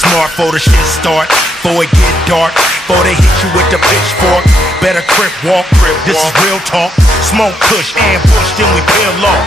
smart for the shit start. Before it get dark. Before they hit you with the pitchfork. Better crip walk. crip This is real talk. Smoke kush, ambush, then we peel off.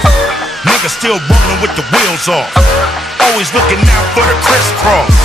Niggas still rolling with the wheels off. Always looking out for the crisscross.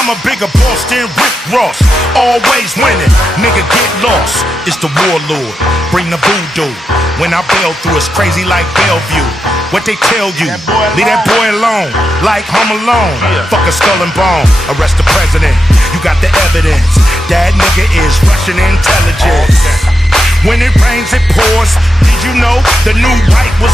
I'm a bigger boss than Rick Ross. Always winning, nigga get lost. It's the warlord, bring the voodoo. When I bail through, it's crazy like Bellevue. What they tell you, leave that boy alone, like Home Alone. Fuck a skull and bone, arrest the president. You got the evidence. That nigga is Russian intelligence. Oh, when it rains, it pours. Did you know the new white was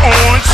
orange?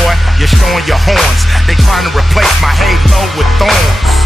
Boy, you're showing your horns. They trying to replace my halo with thorns.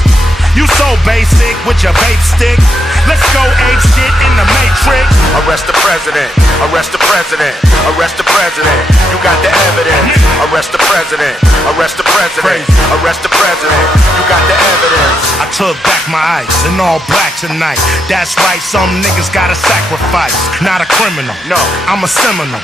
You so basic with your vape stick. Let's go ape shit in the matrix. Arrest the president. Arrest the president. Arrest the president. You got the evidence. Arrest the president. Arrest the president. Arrest the president. You got the evidence. I took back my ice in all black tonight. That's right, some niggas gotta sacrifice. Not a criminal. No, I'm a seminal.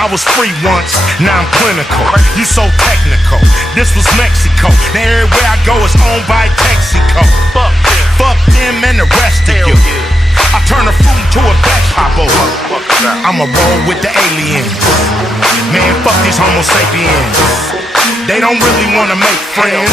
I was free once, now I'm clinical. You so technical. This was Mexico. Now everywhere I go is owned by Texaco. Fuck them. Fuck them and the rest of you. I turn a fruit into a. I'ma roll with the aliens. Man, fuck these homo sapiens. They don't really wanna make friends.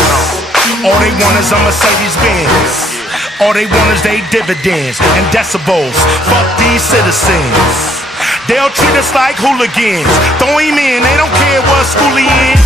All they want is a Mercedes Benz. All they want is they dividends and decibels. Fuck these citizens. They'll treat us like hooligans. Throw him in, they don't care what school he in.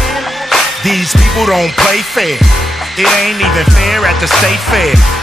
These people don't play fair. It ain't even fair at the state fair.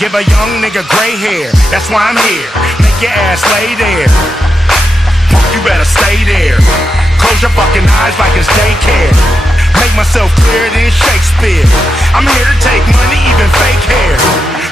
Give a young nigga gray hair, that's why I'm here. Make your ass lay there. You better stay there. Close your fucking eyes like it's daycare. Make myself clearer than Shakespeare. I'm here to take money, even fake hair.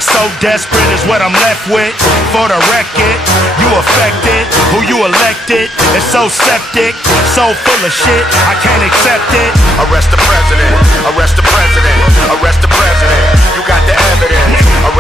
So desperate is what I'm left with. For the record, you affected. Who you elected is so septic, so full of shit. I can't accept it. Arrest the president. Arrest the president. Arrest the president. You got the evidence. Arrest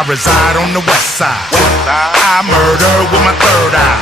I reside on the west side. I murder with my third eye.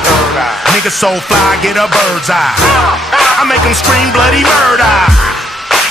Niggas so fly, get a bird's eye. I make them scream bloody murder.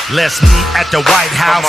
Let's meet at the White House.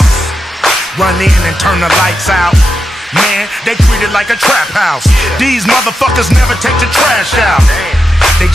Run in and turn the lights out. Man, they treat it like a trap house. These motherfuckers never take the trash out. They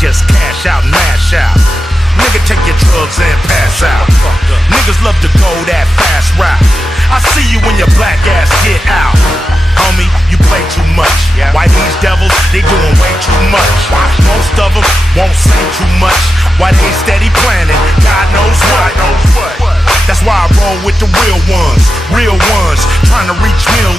won't say too much. Why they steady planning,